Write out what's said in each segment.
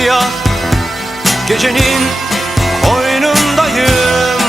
Simsiyah gecenin koynundayım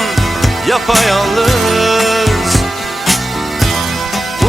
Yapayalnız.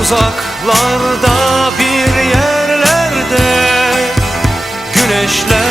Uzaklarda bir yerlerde Güneşler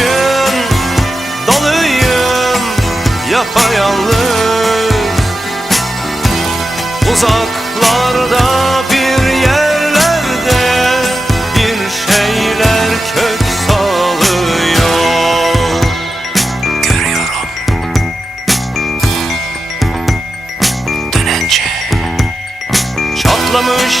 Çatlamış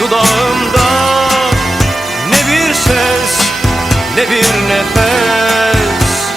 dudağımda. Ne bir ses ne bir nefes.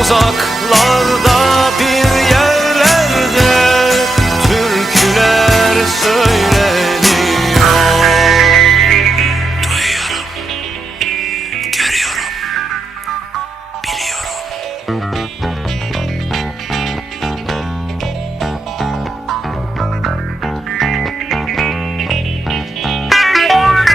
Uzaklarda bir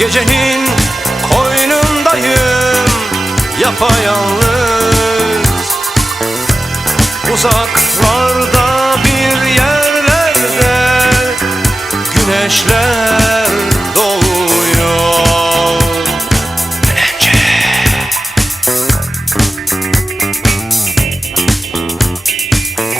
gecenin koynundayım Yapayalnız. Uzaklarda bir yerlerde Güneşler doğuyor.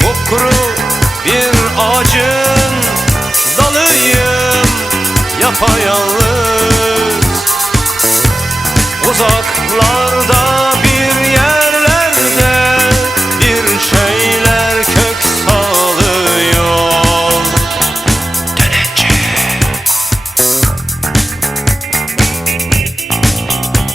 Kupkuru bir ağacın dalıyım Yapayalnız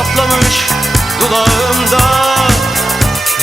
Çatlamış dudağımda.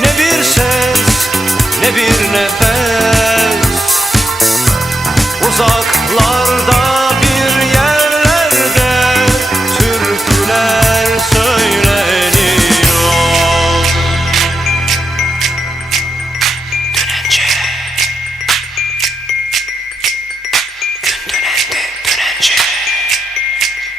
Ne bir ses ne bir nefes